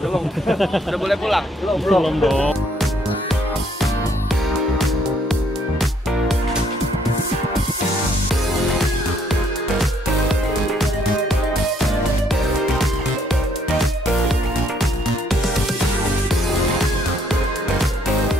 Belum. Udah boleh pulang? Belum, belum dong.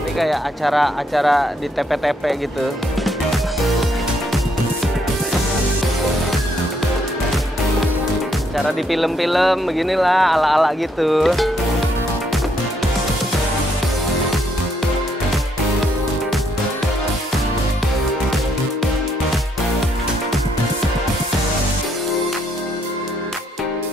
Ini kayak acara-acara di TP-TP gitu. Cara di film-film beginilah ala-ala gitu.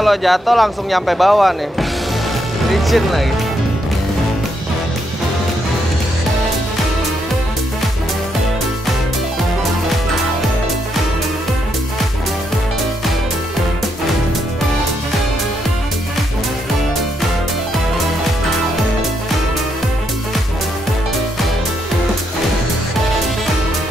Kalau jatuh langsung nyampe bawah nih. Licin lagi.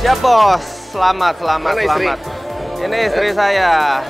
Siap bos, selamat, selamat, Mana istri? Ini istri saya.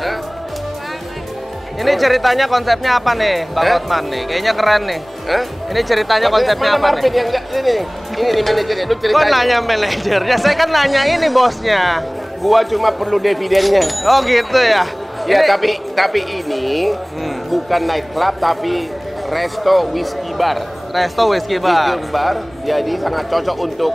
Ini ceritanya konsepnya apa nih, Bang Eh? Nih? Kayaknya keren nih. Hah? Ini ceritanya konsepnya Mana apa nih? yang ini. Ini nih manajernya. Lu Kok ceritain. nanya manajernya? Saya kan nanya ini bosnya. Gua cuma perlu dividennya. Oh gitu ya? Ya, Ini- tapi tapi ini Hmm. bukan night club tapi resto whiskey bar. Resto Whiskey Bar. Whiskey bar. Jadi sangat cocok untuk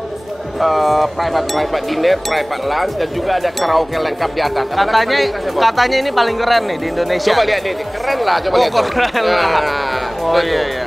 uh, private private dinner, private lunch dan juga ada karaoke lengkap di atas. Katanya katanya ini paling keren nih di Indonesia. Coba lihat nih, keren lah coba Oh, lihat. tuh. keren lah. Nah, Oh iya tuh. iya.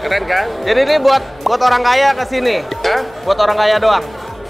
Keren kan? Jadi ini buat buat orang kaya ke sini. Hah? Buat orang kaya doang.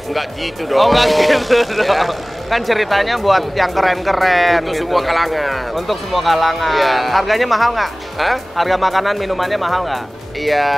Enggak gitu dong. Oh enggak gitu Ya. dong. Kan ceritanya buat yang keren-keren Untuk gitu. semua kalangan. Untuk semua kalangan. Iya. Harganya mahal nggak? Hah? Harga makanan minumannya mahal nggak? Iya.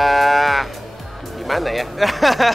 Gimana ya?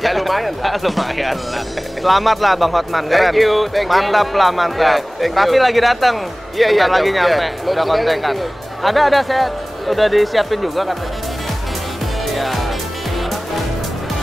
ya lumayan lah. Lumayan lah. Selamat lah Bang Hotman, keren. Thank you, thank you. mantap lah, mantap. Yeah. Raffi lagi datang. Iya, iya, Bentar lagi dong, nyampe, iya. udah kontekan. Ada ada saya udah disiapin juga katanya. Iya.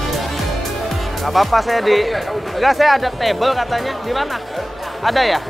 Iya. Gak apa-apa saya di Enggak, saya ada table katanya. Di mana? Ada ya?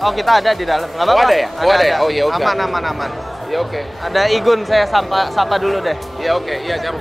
Oh, kita ada di dalam. Enggak apa-apa. Oh, ada ya? Oh, ada ya? Oh, ya udah. Aman, aman, aman. Ya oke. Ada Igun, saya sapa, sapa dulu deh. Ya oke. Iya, jam.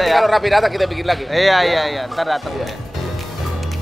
Nanti ya? kalau rapi datang kita bikin lagi. Iya, iya, iya. Ntar datang Iya. deh.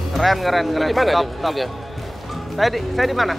Keren, keren, keren. di mana top, top. Saya di, saya di mana?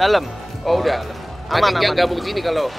Dalam. Oh, udah. Aman, Nanti yang aman. gabung sini kalau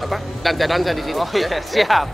apa? Dansa-dansa di sini. Oh ya. iya, siap.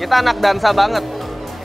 Kita anak dansa banget.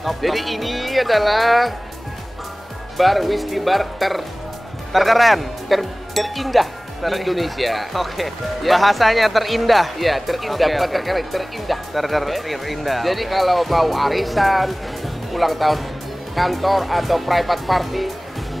Top, Jadi top. ini adalah bar whisky bar ter terkeren. ter terindah Ter- di Indonesia. Oke. Ya. Bahasanya terindah. Iya, terindah bukan oke. terkeren, terindah. Terker Oke. terindah. Jadi kalau mau arisan, ulang tahun kantor atau private party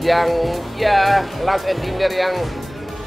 yang ya lunch and dinner yang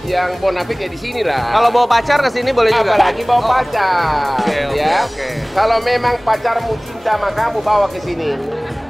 yang bonafit ya di sini lah. kalau bawa pacar ke sini boleh juga. apalagi bawa Oh, pacar, Oke, oke, ya. oke. Kalau memang pacarmu cinta sama kamu bawa ke sini.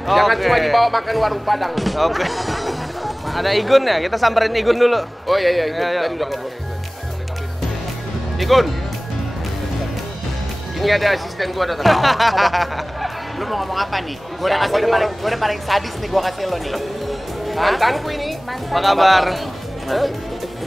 Jangan Oke. cuma dibawa makan warung Padang. Oke. Ada Igun ya? Kita samperin Igun dulu. Oh iya iya, Igun. Iya, iya. tadi udah ngobrol. Igun. Ini ada asisten gua datang. Lu mau ngomong apa nih? Gue udah kasih paling, gue udah paling sadis nih gue kasih lo nih. Mantanku ini. Apa kabar?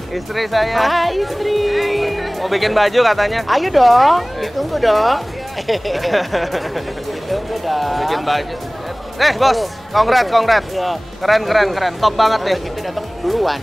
Istri saya Hai istri. mau bikin baju katanya. Ayo dong, ditunggu dong. Ditunggu dong. Bikin baju. Eh, bos, kongret, kongret. Iya. Keren, keren, keren. Top banget deh. Gitu datang duluan.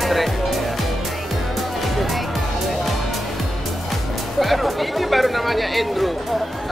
Istri. Baru ini baru namanya Andrew.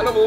Halo Bu.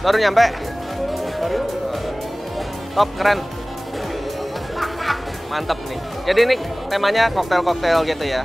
Baru nyampe. Top, keren. Mantep nih. Jadi ini temanya koktail-koktail gitu ya.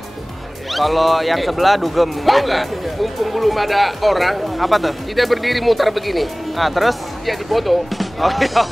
Kalau yang sebelah dugem. Mau nggak? Mumpung belum ada orang, Apa tuh? kita berdiri muter begini. Nah, terus? Dia dipoto. Oh, iya.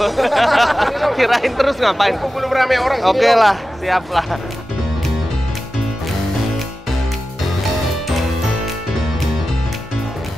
Kirain terus ngapain? Mumpung belum ramai orang. Oke dong. lah, siap lah.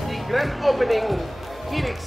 Di grand opening Phoenix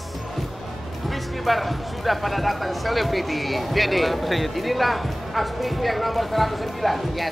Whiskey Bar sudah pada datang selebriti. Selebriti. inilah Asmiku yang nomor 109. Yes.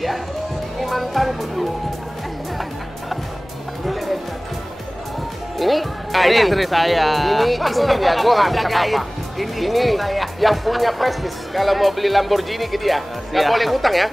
Ya, ini mantanku dulu. ini, ah, Ini istri saya. Ini istrinya, gua nggak bisa Jagain. apa. Ini Ini istri saya. yang punya prestis. Kalau mau beli Lamborghini ke dia, nggak siap. boleh utang ya.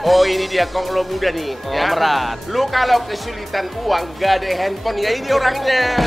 Oh ini dia kong lo muda nih. Oh, ya. berat. Lu kalau kesulitan uang, gak ada handphone, ya ini orangnya.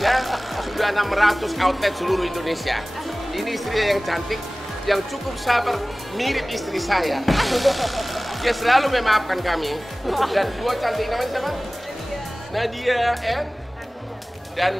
Ya, sudah 600 outlet seluruh Indonesia. Ini istri yang cantik, yang cukup sabar, mirip istri saya. Dia selalu memaafkan kami. Dan dua cantik namanya siapa? Nadia and dan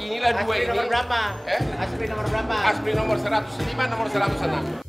inilah dua Aspi ini. nomor berapa? Eh? Aspi nomor berapa? Aspi nomor 105, nomor 106.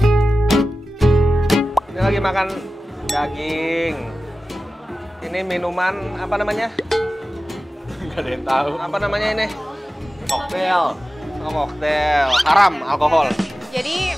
Ini lagi makan daging. Ini minuman apa namanya? Gak ada yang tahu. Apa namanya ini? Koktail. Oh, koktail. Haram alkohol. Jadi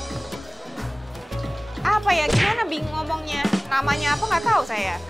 apa ya? Gimana bingung ngomongnya? Namanya apa nggak tahu saya.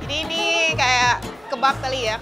Jadi ini kayak kebab kali ya?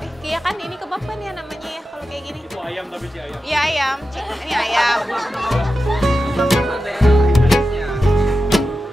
Eh, iya kan ini kebab kan ya namanya ya kalau kayak gini. Itu ayam tapi si ayam. Iya ayam. Cik- Ini ayam.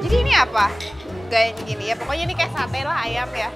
Jadi ini apa? Gayanya gini ya. Pokoknya ini kayak sate lah ayam ya.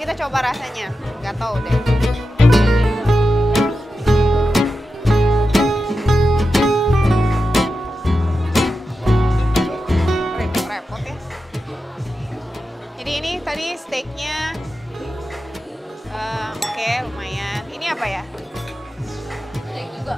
Kita coba rasanya. Nggak tahu deh. repot ya. Jadi ini tadi steaknya, eh, oke lumayan. Ini apa ya? Steak juga.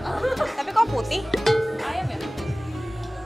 Tapi kok putih? Ayam ya?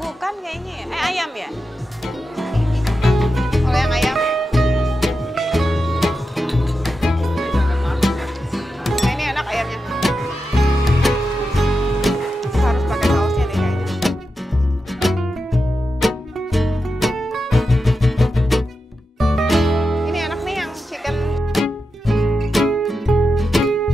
Bukan kayaknya ya. Eh ayam ya?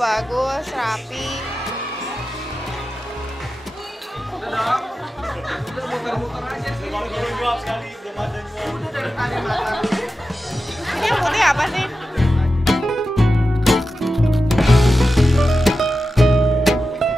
Bagus, rapi. Ini yang putih apa sih?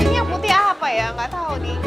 Ini yang putih apa ya? Nggak tahu nih.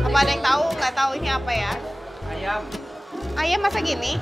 Apa ada yang tahu? Nggak tahu ini apa ya? Ayam. Ayam masa gini?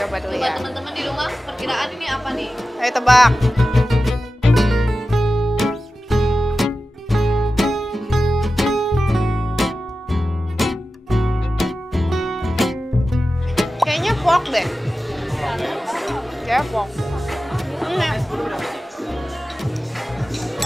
Coba dulu Buat ya. teman-teman di rumah, perkiraan ini apa nih? Ayo tebak.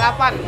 8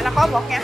enak boknya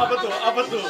apa tuh? Apa tuh?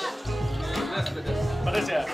Pedas ya?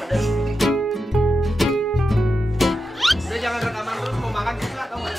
Udah jangan rekaman terus mau makan juga tau gak?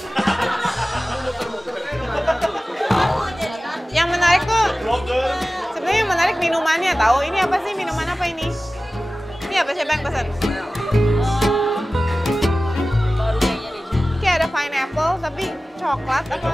Yang menarik tuh sebenarnya yang menarik minumannya tahu. Ini apa sih ini apa siapa yang pesan? Deh. Kayak ada pineapple tapi coklat apa?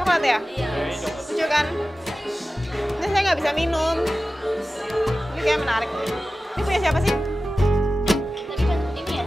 Coklat ya? Iya. Lucu kan? Ini saya nggak bisa minum. Ini kayak menarik. Ini punya siapa sih? Kan ini ya?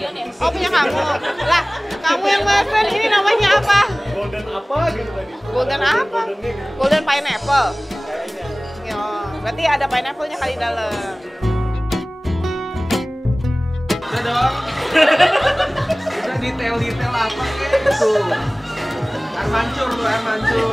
Ya? Oh punya kamu. Lah, kamu yang pesan ini namanya apa? Golden apa gitu tadi? Golden apa? Goldennya gitu. Golden pineapple. Yo, berarti ada pineapple-nya kali dalam. Udah dong. Udah detail-detail apa kayak tuh. Air mancur lu, air mancur.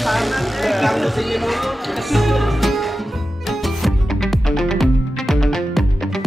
Sana, eh, kamu sini mulu.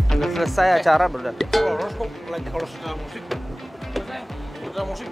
Udah selesai acara, Bro. Lagi kalau suka musik, suka musik,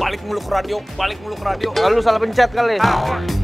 balik mulu ke radio, balik mulu ke radio. Lalu salah pencet kali. Cantik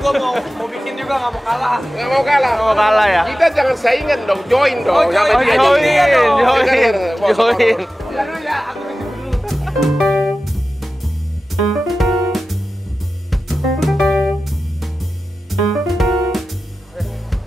gua mau mau bikin juga nggak mau kalah. Nggak mau kalah. Oh kalah ya? Kita jangan saingan dong, join dong. Oh, join. dia join, dia dong. join, Dengar, bos, join.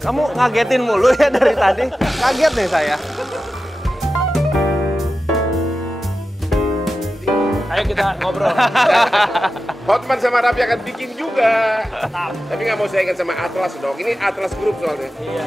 Kamu ngagetin mulu ya dari tadi. Kaget nih saya. Ayo kita ngobrol. Hotman sama Raffi akan bikin juga. Tapi nggak mau saingan sama Atlas dong. Ini Atlas Group soalnya. Iya.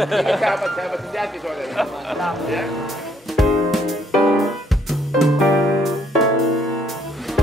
Ini sahabat-sahabat sejati soalnya. Ya.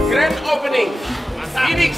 Grand opening Phoenix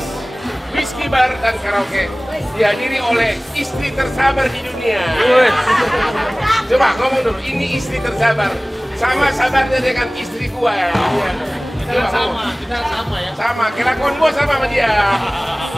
Whiskey Bar dan Karaoke dihadiri oleh istri tersabar di dunia. Coba ngomong dulu, ini istri tersabar. Sama sabarnya dengan istri gua ya. Coba ngomong. kita sama ya. sama kelakuan gua sama sama dia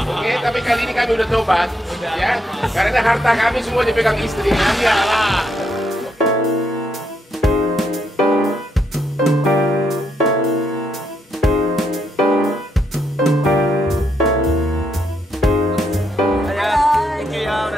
oke tapi kali ini kami udah tobat ya karena harta kami semua dipegang istri ya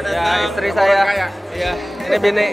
Ya istri saya. Iya. Ini bini.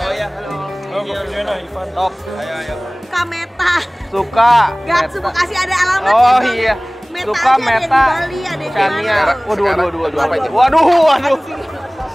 Oh iya, halo. Halo, Kak Firjana, Ivan. Top. Ayo, ayo. Kameta. Suka. Gatsu Meta. Bekasi ada alamat Oh Bang. iya. Meta Suka aja ada Meta. di Bali, ada di Chania. mana. Waduh, waduh, waduh, waduh. Apa itu? Waduh, waduh.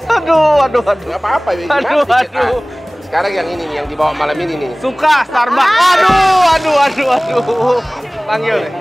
Aduh, waduh, waduh. nggak apa-apa ya Aduh, gimana dikit, aduh. ah. sekarang yang ini nih yang dibawa malam ini nih Suka Starbucks. Aduh, aduh, aduh, aduh. Panggil nih.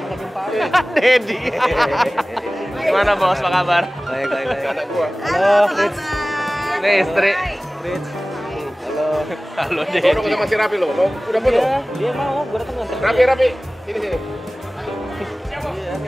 Dedi. Gimana bos, apa kabar? Baik, baik, baik. anak gua Halo, kabar? Ini istri. Halo. Halo, Gua Dedi. udah ketemu si Rapi lo mau udah foto Dia mau, gua datang nganter. Rapi Rapi sini sini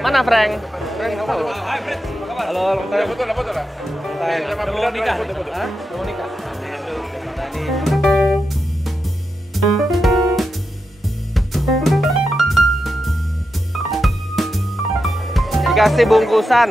Mana Frank? Halo, long udah foto foto lah Udah mau nikah? Hah? Udah mau nikah? Dikasih bungkusan.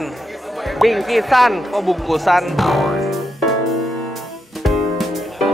Bingkisan. Oh, bungkusan.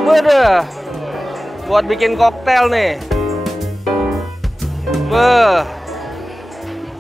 Beuh. Buat bikin koktail nih. Beuh.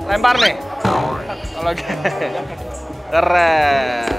Lempar nih. Kalau. Keren.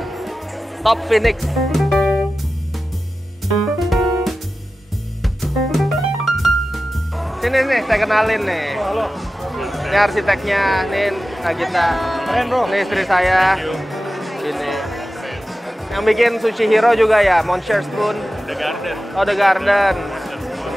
Top Phoenix. Sini nih, saya kenalin nih. Halo. Ini arsiteknya, nih Nagita. Keren, Bro. Ini istri saya. Ini. Yang bikin Sushi Hero juga ya, Monster Spoon. The Garden. Oh, The Garden.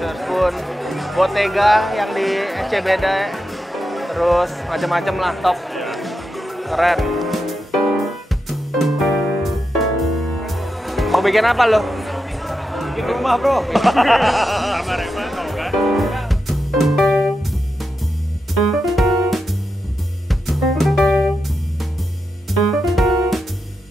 Spoon. Bottega yang di SCBD. Terus macam-macam lah, top. Keren. Mau bikin apa lo? Bikin rumah, Bro.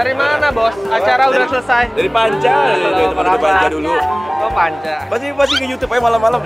Dari mana, Bos? Acara udah selesai. Dari Panca, dari Halo, teman Panca dulu. Oh, panca. Pasti pasti ke YouTube aja malam-malam.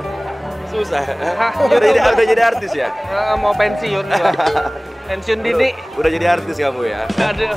Susah. Udah jadi udah jadi artis ya? Eh, mau pensiun gua. pensiun Didi. Udah jadi artis kamu ya? Aduh.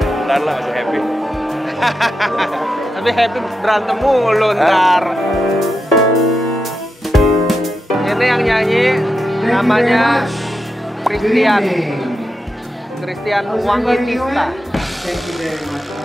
Ntar lah masih happy. Tapi happy berantem mulu ntar. Ini yang nyanyi namanya Christian. Christian Wangitista.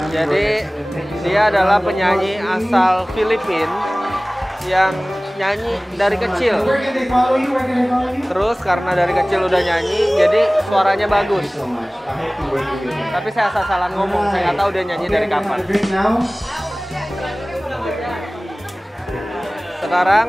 Jadi dia adalah penyanyi asal Filipina yang nyanyi dari kecil. Terus karena dari kecil udah nyanyi, jadi suaranya bagus. Tapi saya asal-asalan ngomong, saya nggak tahu dia nyanyi dari kapan. Sekarang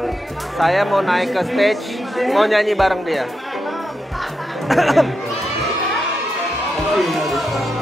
saya mau naik ke stage, mau nyanyi bareng dia.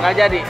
Nggak jadi.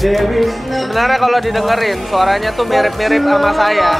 Sebenarnya kalau didengerin suaranya tuh mirip-mirip sama saya.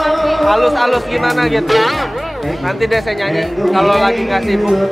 Halus-halus gimana gitu. Nanti deh saya nyanyi kalau lagi nggak sibuk.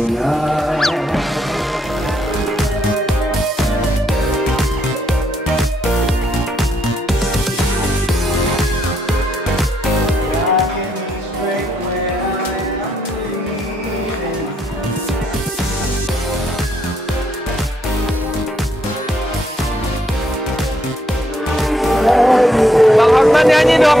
Hotman nyanyi dong.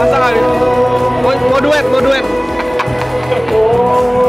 Masa? Mau, mau duet, mau duet.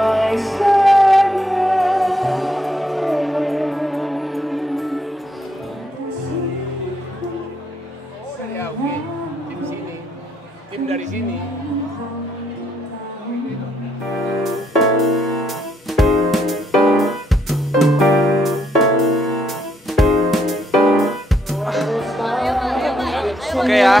Oke ya.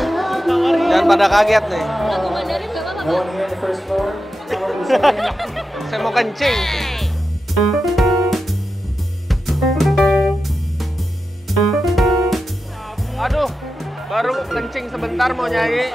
Jangan pada kaget nih. Saya mau kencing. Aduh, baru kencing sebentar mau nyanyi.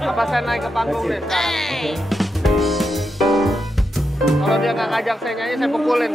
Apa saya naik ke panggung deh sekarang? Kalau dia nggak ngajak saya nyanyi, saya pukulin.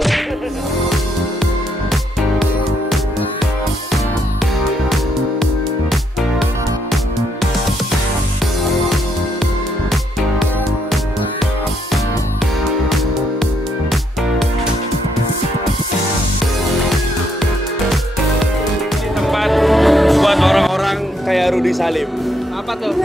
Salim. Apa tuh?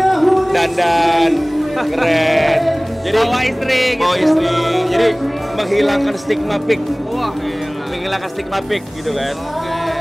Dandan, keren. Jadi Bawa istri gitu. bawa istri. Jadi menghilangkan stigma pik. Wah, gila. Menghilangkan stigma pik gitu kan.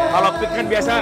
Kalau pik kan biasa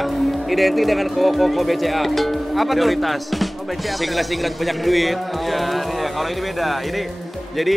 identik dengan koko-koko BCA. Apa tuh? Prioritas. Oh, BCA. Singlet-singlet banyak duit. Iya, iya. Kalau ini beda. Ini jadi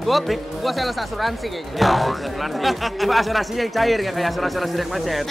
Gua, gua sales asuransi kayaknya. ya asuransi. Cuma asuransinya yang cair nggak kayak asuransi direct macet.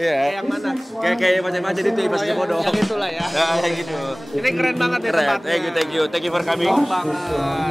Iya. Kayak yang mana? Kayak kayak macet-macet itu investasi bodoh. Yang itulah ya. Ya, kayak gitu. Ini keren banget ya tempatnya. Thank you, thank you. Thank you for coming.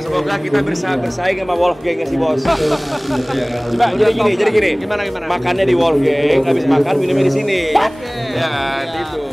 Semoga kita bisa bersaing sama Wolfgang ya si bos. Iya. Coba jadi gini, jadi gini. Gimana, gimana? Makannya di Wolfgang, habis makan minumnya di sini. Oke. Ya kan,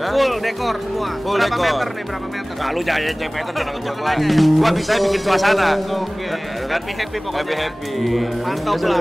full dekor semua. Full berapa dekor. meter nih? Berapa meter? Nah, lu jangan cepet jangan gua Jangan gua. nanya ya. Gua bisa bikin suasana. Oke. Happy happy pokoknya. Happy happy. Mantap lah.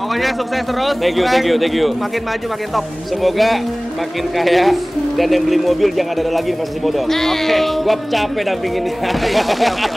Pokoknya sukses terus. Thank you, thank you, thank you. Makin maju makin top. Semoga makin kaya dan yang beli mobil jangan ada lagi investasi bodoh. Oke. Gua capek dampingin dia. Oke, oke, oke.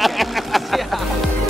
Siap.